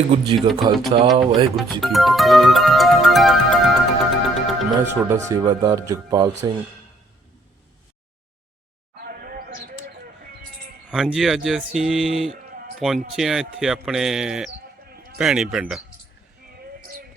ਵਾਹਿਗੁਰੂ ਜੀ ਕਾ ਖਾਲਸਾ ਵਾਹਿਗੁਰੂ ਜੀ ਕੀ ਫਤਿਹ। ਮੈਂ ਤੁਹਾਡਾ ਸੇਵਾਦਾਰ ਜਗਪਾਲ ਸਿੰਘ। ਹਾਂਜੀ ਅੱਜ ਅਸੀਂ ਪਹੁੰਚੇ ਹਾਂ ਇੱਥੇ ਆਪਣੇ ਭੈਣੀ ਪਿੰਡ।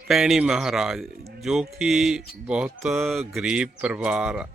ਭੈਣੀ ਮਹਾਰਾਜ ਜੋ ਕਿ ਬਹੁਤ ਗਰੀਬ ਪਰਿਵਾਰ ਆ,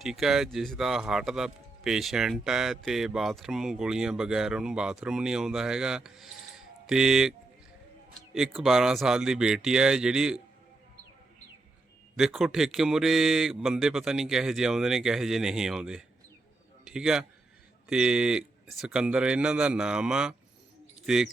ਠੀਕ ਹੈ ਜਿਸ ਦਾ ਹਾਰਟ ਦਾ ਪੇਸ਼ੈਂਟ ਹੈ ਤੇ ਬਾਥਰੂਮ ਗੋਲੀਆਂ ਬਗੈਰ ਉਹਨੂੰ ਬਾਥਰੂਮ ਨਹੀਂ ਆਉਂਦਾ ਹੈਗਾ। ਤੇ ਇੱਕ 12 ਸਾਲ ਦੀ ਬੇਟੀ ਹੈ, ਜਿਹੜੀ ਦੇਖੋ ਠੇਕੇ ਮੁਰੇ ਬੰਦੇ ਪਤਾ ਨਹੀਂ ਕਿਹੋ ਜਿਹੇ ਆਉਂਦੇ ਨੇ, ਕਿਹੋ ਜਿਹੇ ਨਹੀਂ ਆਉਂਦੇ। ਠੀਕ ਆ? ਤੇ ਸਿਕੰਦਰ ਇਹਨਾਂ ਦਾ ਨਾਮ ਆ ਤੇ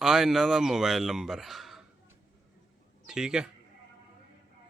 ਆ ਇਹਨਾਂ ਦਾ ਮੋਬਾਈਲ ਨੰਬਰ ਠੀਕ ਹੈ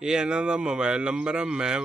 ਇਹ ਇਹਨਾਂ ਦਾ ਮੋਬਾਈਲ ਨੰਬਰ ਆ। ਮੈਂ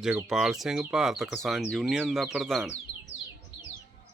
ਜਗਪਾਲ ਸਿੰਘ, ਭਾਰਤ ਕਿਸਾਨ ਯੂਨੀਅਨ ਦਾ ਪ੍ਰਧਾਨ।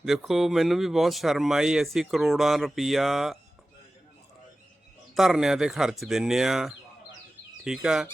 ਦੇਖੋ, ਮੈਨੂੰ ਵੀ ਬਹੁਤ ਸ਼ਰਮ ਆਈ ਅਸੀਂ ਕਰੋੜਾਂ ਰੁਪਈਆ ਧਰਨਿਆਂ ਤੇ ਖਰਚ ਦਿੰਨੇ ਆ। ਠੀਕ ਆ?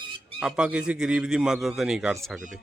ਆਪਾਂ ਕਿਸੇ ਗਰੀਬ ਦੀ ਮਦਦ ਨਹੀਂ ਕਰ ਸਕਦੇ।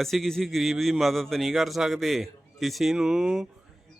ਅਸੀਂ ਕਿਸੇ ਗਰੀਬ ਦੀ ਮਦਦ ਨਹੀਂ ਕਰ ਸਕਦੇ। ਕਿਸੇ ਨੂੰ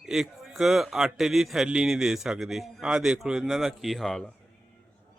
ਇੱਕ ਆਟੇ ਦੀ ਥੈਲੀ ਨਹੀਂ ਦੇ ਸਕਦੇ। ਆਹ ਦੇਖ ਲਓ ਇਹਨਾਂ ਦਾ ਕੀ ਹਾਲ ਆ।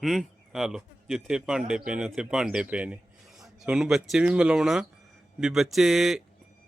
ਹੂੰ? ਆ ਲਓ, ਜਿੱਥੇ ਭਾਂਡੇ ਪਏ ਨੇ, ਉੱਥੇ ਭਾਂਡੇ ਪਏ ਨੇ। ਤੁਹਾਨੂੰ ਬੱਚੇ ਵੀ ਮਿਲਾਉਣਾ ਵੀ ਬੱਚੇ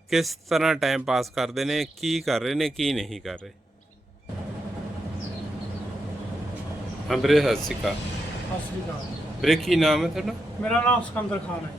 ਕਿਸ ਤਰ੍ਹਾਂ ਟਾਈਮ ਪਾਸ ਕਰਦੇ ਨੇ, ਕੀ ਕਰ ਰਹੇ ਨੇ, ਕੀ ਨਹੀਂ ਕਰ ਰਹੇ। ਅੰਬਰੇ ਸਤਿ ਸ਼੍ਰੀ ਅਕਾਲ। ਸਤਿ ਸ੍ਰੀ ਅਕਾਲ। ਵੀਰੇ ਕੀ ਨਾਮ ਹੈ ਤੁਹਾਡਾ? ਮੇਰਾ ਨਾਮ ਸਿਕੰਦਰ ਖਾਨ ਹੈ।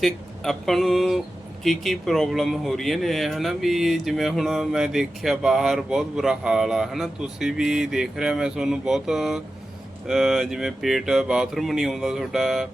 ਤੇ ਆਪਾਂ ਨੂੰ ਕੀ ਕੀ ਪ੍ਰੋਬਲਮ ਹੋ ਰਹੀਆਂ ਨੇ? ਹਨਾ ਵੀ ਜਿਵੇਂ ਹੁਣ ਮੈਂ ਦੇਖਿਆ ਬਾਹਰ ਬਹੁਤ ਬੁਰਾ ਹਾਲ ਆ ਹਨਾ? ਤੁਸੀਂ ਵੀ ਦੇਖ ਰਿਹਾ ਮੈਂ ਤੁਹਾਨੂੰ ਬਹੁਤ ਅਹ, ਜਿਵੇਂ ਪੇਟ ਬਾਥਰੂਮ ਨਹੀਂ ਆਉਂਦਾ ਤੁਹਾਡਾ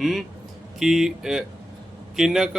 ਹੂੰ? ਕੀ ਅਹ, ਕਿੰਨਾ ਕੁ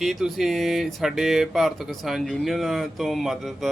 ਕੀ ਤੁਸੀਂ ਸਾਡੇ ਭਾਰਤ ਕਿਸਾਨ ਯੂਨੀਅਨ ਤੋਂ ਮਦਦ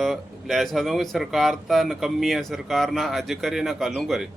ਲੈ ਸਕਦੇ ਹੋ? ਸਰਕਾਰ ਤਾਂ ਨਕੰਮੀ ਹੈ ਸਰਕਾਰ ਨਾ ਅੱਜ ਕਰੇ ਨਾ ਕੱਲ ਨੂੰ ਕਰੇ।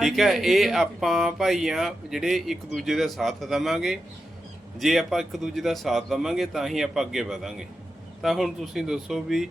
ਠੀਕ ਹੈ? ਇਹ ਆਪਾਂ ਭਾਈਆਂ ਜਿਹੜੇ ਇੱਕ ਦੂਜੇ ਦਾ ਸਾਥ ਦਵਾਂਗੇ। ਜੇ ਆਪਾਂ ਇੱਕ ਦੂਜੇ ਦਾ ਸਾਥ ਦਵਾਂਗੇ ਤਾਂ ਹੀ ਆਪਾਂ ਅੱਗੇ ਵਧਾਂਗੇ। ਤਾਂ ਹੁਣ ਤੁਸੀਂ ਦੱਸੋ ਵੀ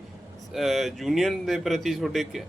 ਯੂਨੀਅਨ ਦੇ ਪ੍ਰਤੀ ਤੁਹਾਡੇ ਕੀ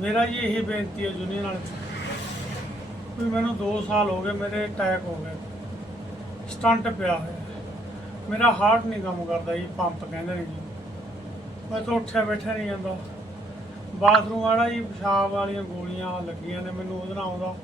ਮੇਰਾ ਇਹੀ ਬੇਨਤੀ ਹੈ ਜੁਨੀਅਰ ਨਾਲ ਵੀ ਮੈਨੂੰ 2 ਸਾਲ ਹੋ ਗਏ ਮੇਰੇ ਅਟੈਕ ਹੋ ਗਏ। ਸਟੰਟ ਪਿਆ ਹੋਇਆ। ਮੇਰਾ ਹਾਰਟ ਨਹੀਂ ਕੰਮ ਕਰਦਾ ਜੀ, ਪੰਪ ਕਹਿੰਦੇ ਨੇ ਜੀ। ਮੈਂ ਤਾਂ ਉੱਠਿਆ ਬੈਠਿਆ ਨਹੀਂ ਜਾਂਦਾ। ਬਾਥਰੂਮ ਵਾਲਾ ਜੀ, ਪਿਸ਼ਾਬ ਵਾਲੀਆਂ ਗੋਲੀਆਂ ਲੱਗੀਆਂ ਨੇ, ਮੈਨੂੰ ਉਹਦੇ ਨਾਲ ਆਉਂਦਾ,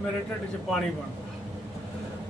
ਮੇਰੇ ਢਿੱਡ 'ਚ ਪਾਣੀ ਬਣਦਾ।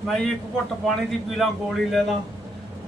ਮੈਂ ਜੀ ਇੱਕ ਘੁੱਟ ਪਾਣੀ ਦੀ ਪੀ ਲਾਂ ਗੋਲੀ ਲੈ ਲਾਂ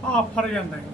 ਆ ਫਰ ਜਾਂਦਾ ਜੀ।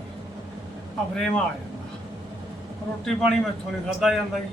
ਆ ਆ ਜਾਂਦਾ। ਰੋਟੀ ਪਾਣੀ ਮੈਥੋਂ ਨਹੀਂ ਖਾਧਾ ਜਾਂਦਾ ਜੀ।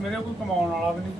ਮੇਰੇ ਕੋਈ ਕਮਾਉਣ ਵਾਲਾ ਵੀ ਨਹੀਂ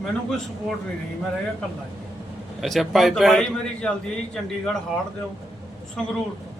ਮੈਨੂੰ ਕੋਈ ਸਪੋਰਟ ਨਹੀਂ ਰਹੀ, ਮੈਂ ਰਹਿ ਗਿਆ ਇਕੱਲਾ ਜੀ। ਅੱਛਾ ਭਾਈ ਭਾਈ ਦਵਾਈ ਭੈਣ। ਮੇਰੀ ਚੱਲਦੀ ਹੈ ਜੀ ਚੰਡੀਗੜ੍ਹ ਹਾਰਟ ਦੇ ਸੰਗਰੂਰ ਤੋਂ।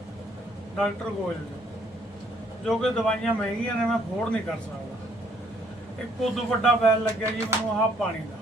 ਡਾਕਟਰ ਗੋਇਲ ਤੋਂ ਜੋ ਕਿ ਦਵਾਈਆਂ ਮਹਿੰਗੀਆਂ ਨੇ ਮੈਂ ਅਫੋਰਡ ਨਹੀਂ ਕਰ ਸਕਦਾ। ਇੱਕ ਉਦੋਂ ਵੱਡਾ ਬੈਲ ਲੱਗਿਆ ਜੀ ਮੈਨੂੰ ਆਹ ਪਾਣੀ ਦਾ।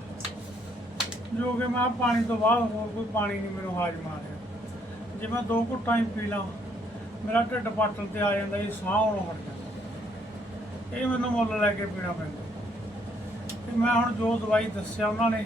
ਜੋ ਕਿ ਮੈਂ ਆਹ ਪਾਣੀ ਤੋਂ ਬਾਅਦ ਹੋਰ ਕੋਈ ਪਾਣੀ ਨਹੀਂ ਮੈਨੂੰ ਹਾਜ਼ਮ ਆ ਰਿਹਾ। ਜੇ ਮੈਂ ਦੋ ਘੁੱਟਾਂ ਹੀ ਪੀ ਲਾਂ ਮੇਰਾ ਢਿੱਡ ਪਾਟਣ ਤੇ ਆ ਜਾਂਦਾ ਜੀ ਸਾਹ ਆਉਣੋਂ ਹਟ ਜਾਂਦਾ। ਇਹ ਮੈਨੂੰ ਮੁੱਲ ਲੈ ਕੇ ਪੀਣਾ ਪੈਂਦਾ। ਤੇ ਮੈਂ ਹੁਣ ਜੋ ਦਵਾਈ ਦੱਸਿਆ ਉਹਨਾਂ ਨੇ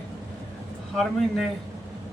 ਹਰ ਮਹੀਨੇ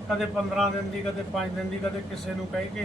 ਕਦੇ 15 ਦਿਨ ਦੀ ਕਦੇ 5 ਦਿਨ ਦੀ ਕਦੇ ਕਿਸੇ ਨੂੰ ਕਹਿ ਕੇ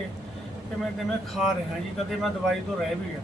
ਕਿ ਮੈਂ ਕਿਵੇਂ ਖਾ ਰਿਹਾ ਜੀ ਕਦੇ ਮੈਂ ਦਵਾਈ ਤੋਂ ਰਹਿ ਵੀ ਗਿਆ।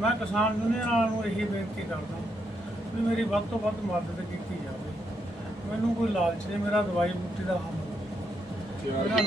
ਮੈਂ ਕਿਸਾਨ ਯੂਨੀਅਨ ਨੂੰ ਇਹੀ ਬੇਨਤੀ ਕਰਦਾ ਵੀ ਮੇਰੀ ਵੱਧ ਤੋਂ ਵੱਧ ਮਦਦ ਕੀਤੀ ਜਾਵੇ। ਮੈਨੂੰ ਕੋਈ ਲਾਲਚ ਨਹੀਂ ਮੇਰਾ ਦਵਾਈ ਬੂਟੀ ਦਾ ਹੱਲ ਮੇਰਾ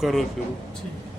ਕਰੋ ਸ਼ੁਰੂ ਠੀਕ।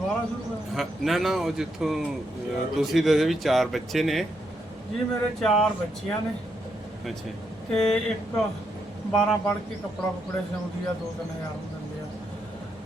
ਦੁਬਾਰਾ ਸ਼ੁਰੂ ਕਰਾਂ ਹਾਂ, ਨਾ ਨਾ ਉਹ ਜਿੱਥੋਂ ਅਹ, ਤੁਸੀਂ ਦੱਸਿਆ ਵੀ ਚਾਰ ਬੱਚੇ ਨੇ। ਜੀ ਮੇਰੇ ਚਾਰ ਬੱਚੀਆਂ ਨੇ। ਅੱਛਾ। ਤੇ ਇੱਕ 12 ਪੜ੍ਹ ਕੇ ਕੱਪੜਾ ਕੁਪੜੇ ਸਿਉਂਦੀ ਆ ਦੋ ਤਿੰਨ ਹਜ਼ਾਰ ਨੂੰ ਦਿੰਦੇ ਆ।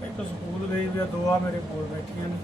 ਇੱਕ ਸਕੂਲ ਗਈ ਵੀ ਆ ਦੋ ਆ ਮੇਰੇ ਕੋਲ ਬੈਠੀਆਂ ਨੇ।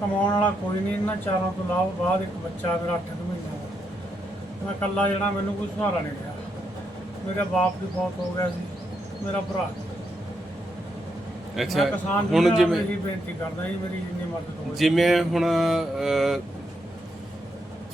ਕਮਾਉਣ ਵਾਲਾ ਕੋਈ ਨਹੀਂ ਇਹਨਾਂ ਚਾਰਾਂ ਤੋਂ ਇਲਾਵਾ ਬਾਅਦ ਇੱਕ ਬੱਚਾ ਮੇਰਾ 8 ਮਹੀਨਾ ਦਾ। ਮੈਂ ਇਕੱਲਾ ਜਿਹੜਾ ਮੈਨੂੰ ਕੋਈ ਸਹਾਰਾ ਨਹੀਂ ਰਿਹਾ। ਮੇਰੇ ਬਾਪ ਦੀ ਬਹੁਤ ਹੋ ਗਿਆ ਸੀ ਮੇਰਾ ਭਰਾ ਅੱਛਾ ਕਿਸਾਨ ਹੁਣ ਹੁਣ ਜਿਵੇਂ ਇਹੀ ਬੇਨਤੀ ਕਰਦਾ ਜੀ ਮੇਰੀ ਜਿੰਨੀ ਮਦਦ ਹੋਵੇ। ਜਿਵੇਂ ਹੁਣ ਅਹ,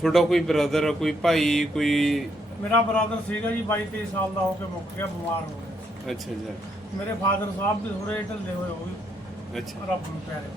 ਤੁਹਾਡਾ ਕੋਈ ਬ੍ਰਦਰ ਕੋਈ ਭਾਈ ਕੋਈ ਮੇਰਾ ਬ੍ਰਦਰ ਸੀਗਾ ਜੀ 22 23 ਸਾਲ ਦਾ ਹੋ ਕੇ ਮੁੱਕ ਗਿਆ ਬਿਮਾਰ ਹੋ ਗਿਆ। ਅੱਛਾ ਅੱਛਾ ਮੇਰੇ ਫਾਦਰ ਸਾਹਿਬ ਵੀ ਥੋੜੇ ਢਿੱਲੇ ਹੋਏ ਉਹ ਵੀ ਅੱਛਾ। ਰੱਬ ਨੂੰ ਪਿਆਰੇ।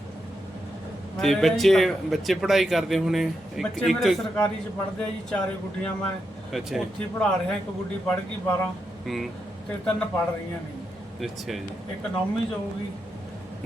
ਤੇ ਬੱਚੇ ਕਰਦਾ। ਬੱਚੇ ਪੜ੍ਹਾਈ ਕਰਦੇ ਹੋਣੇ? ਇੱਕ ਬੱਚੇ ਮੇਰੇ ਇੱਕ ਸਰਕਾਰੀ ਚ ਪੜ੍ਹਦੇ ਆ ਜੀ ਚਾਰੇ ਗੁੱਡੀਆਂ ਮੈਂ ਅੱਛਾ ਜੀ। ਉੱਥੇ ਪੜ੍ਹਾ ਰਿਹਾ ਇੱਕ ਗੁੱਡੀ ਪੜ੍ਹ ਗਈ 12 ਹੂੰ। ਤੇ ਤਿੰਨ ਪੜ੍ਹ ਰਹੀਆਂ ਨੇ। ਅੱਛਾ ਜੀ। ਇੱਕ 9ਵੀਂ ਚ ਹੋਊਗੀ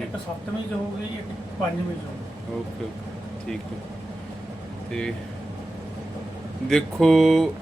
ਇੱਕ 7ਵੀਂ ਚ ਹੋਊਗੀ ਇੱਕ 5ਵੀਂ ਚ ਹੋਊਗੀ। Okay okay. ਠੀਕ ਹੈ। ਤੇ ਦੇਖੋ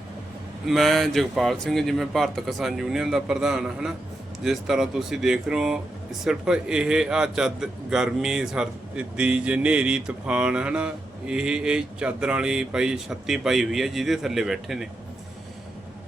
ਮੈਂ ਜਗਪਾਲ ਸਿੰਘ ਜਿਵੇਂ ਭਾਰਤ ਕਿਸਾਨ ਯੂਨੀਅਨ ਦਾ ਪ੍ਰਧਾਨ ਹਾਂ ਹਨਾ? ਜਿਸ ਤਰ੍ਹਾਂ ਤੁਸੀਂ ਦੇਖ ਰਹੇ ਹੋ ਸਿਰਫ ਇਹ ਆ ਚੱਦ ਗਰਮੀ ਸਰਦੀ ਜੇ ਹਨੇਰੀ ਤੂਫਾਨ ਹਨਾ? ਇਹ ਇਹ ਚਾਦਰਾਂ ਵਾਲੀ ਪਾਈ ਛੱਤੀ ਪਾਈ ਹੋਈ ਹੈ ਜਿਹਦੇ ਥੱਲੇ ਬੈਠੇ ਨੇ।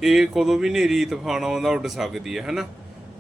ਇਹ ਕਦੋਂ ਵੀ ਹਨੇਰੀ ਤੂਫਾਨ ਆਉਂਦਾ ਉੱਡ ਸਕਦੀ ਹੈ ਹਨਾ?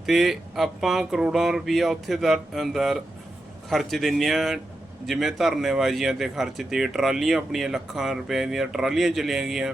ਤੇ ਆਪਾਂ ਕਰੋੜਾਂ ਰੁਪਈਆ ਉੱਥੇ ਦਾ ਅੰਦਰ ਖਰਚ ਦਿੰਨੇ ਆ ਜਿਵੇਂ ਧਰਨੇਬਾਜ਼ੀਆਂ ਤੇ ਖਰਚ ਤੇ, ਟਰਾਲੀਆਂ ਆਪਣੀਆਂ ਲੱਖਾਂ ਰੁਪਏ ਦੀਆਂ ਟਰਾਲੀਆਂ ਚਲੀਆਂ ਗਈਆਂ,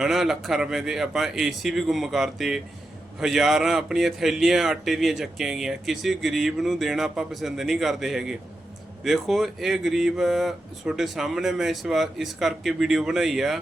ਹਨਾ, ਲੱਖਾਂ ਰੁਪਏ ਦੇ। ਆਪਾਂ ਏਸੀ ਵੀ ਗੁੰਮ ਕਰਤੇ, ਹਜ਼ਾਰਾਂ ਆਪਣੀਆਂ ਥੈਲੀਆਂ, ਆਟੇ ਦੀਆਂ ਚੱਕੀਆਂ ਗਈਆਂ। ਕਿਸੇ ਗਰੀਬ ਨੂੰ ਦੇਣਾ ਆਪਾਂ ਪਸੰਦ ਨਹੀਂ ਕਰਦੇ ਹੈਗੇ। ਦੇਖੋ, ਇਹ ਗਰੀਬ ਤੁਹਾਡੇ ਸਾਹਮਣੇ ਮੈਂ ਇਸ ਵਾਰ ਇਸ ਕਰਕੇ ਵੀਡੀਓ ਬਣਾਈ ਆ,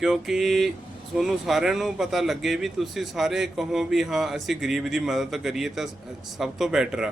ਕਿਉਂਕਿ ਤੁਹਾਨੂੰ ਸਾਰਿਆਂ ਨੂੰ ਪਤਾ ਲੱਗੇ ਵੀ ਤੁਸੀਂ ਸਾਰੇ ਕਹੋ ਵੀ ਹਾਂ, ਅਸੀਂ ਗਰੀਬ ਦੀ ਮਦਦ ਕਰੀਏ ਤਾਂ ਸਭ ਤੋਂ ਬੈਟਰ ਆ।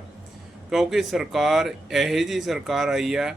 ਕਿਉਂਕਿ ਸਰਕਾਰ, ਇਹੋ ਜੀ ਸਰਕਾਰ ਆਈ ਆ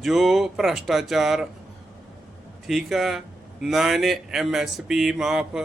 ਜੋ ਭ੍ਰਸ਼ਟਾਚਾਰ ਠੀਕ ਆ, ਨਾ ਇਹਨੇ ਐਮਐਸਪੀ ਮਾਫ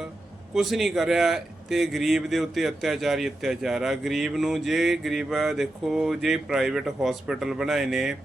ਕੁਝ ਨਹੀਂ ਕਰਿਆ ਤੇ ਗਰੀਬ ਦੇ ਉੱਤੇ ਅਤਿਆਚਾਰ ਹੀ ਅਤਿਆਚਾਰ ਆ। ਗਰੀਬ ਨੂੰ ਜੇ ਗਰੀਬ ਦੇਖੋ ਜੇ ਪ੍ਰਾਈਵੇਟ ਹਸਪੀਟਲ ਬਣਾਏ ਨੇ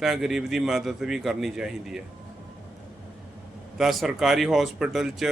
ਤਾਂ ਗਰੀਬ ਦੀ ਮਦਦ ਵੀ ਕਰਨੀ ਚਾਹੀਦੀ ਹੈ ਤਾਂ ਸਰਕਾਰੀ ਹਸਪੀਟਲ 'ਚ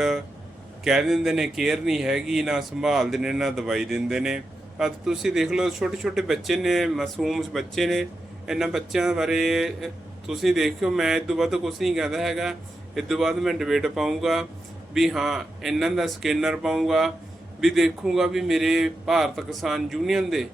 ਕਹਿ ਦਿੰਦੇ ਨੇ ਕੇਅਰ ਨਹੀਂ ਹੈਗੀ, ਨਾ ਸੰਭਾਲਦੇ ਨੇ ਨਾ ਦਵਾਈ ਦਿੰਦੇ ਨੇ। ਪਰ ਤੁਸੀਂ ਦੇਖ ਲਓ ਛੋਟੇ ਛੋਟੇ ਬੱਚੇ ਨੇ ਮਾਸੂਮ ਬੱਚੇ ਨੇ, ਇਹਨਾਂ ਬੱਚਿਆਂ ਬਾਰੇ ਤੁਸੀਂ ਦੇਖਿਓ, ਮੈਂ ਇਸ ਤੋਂ ਬਾਅਦ ਕੁਝ ਨਹੀਂ ਕਹਿੰਦਾ ਹੈਗਾ। ਇਸ ਤੋਂ ਬਾਅਦ ਮੈਂ ਡਿਬੇਟ ਪਾਉਂਗਾ ਵੀ ਹਾਂ, ਇਹਨਾਂ ਦਾ ਸਕੈਨਰ ਪਾਉਂਗਾ ਵੀ ਦੇਖੂੰਗਾ ਵੀ ਮੇਰੇ ਭਾਰਤ ਕਿਸਾਨ ਯੂਨੀਅਨ ਦੇ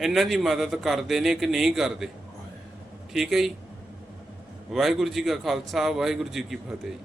ਇਹਨਾਂ ਦੀ ਮਦਦ ਕਰਦੇ ਨੇ ਕਿ ਨਹੀਂ ਕਰਦੇ। ਠੀਕ ਹੈ ਜੀ? ਵਾਹਿਗੁਰੂ ਜੀ ਕਾ ਖਾਲਸਾ, ਵਾਹਿਗੁਰੂ ਜੀ ਕੀ ਫਤਿਹ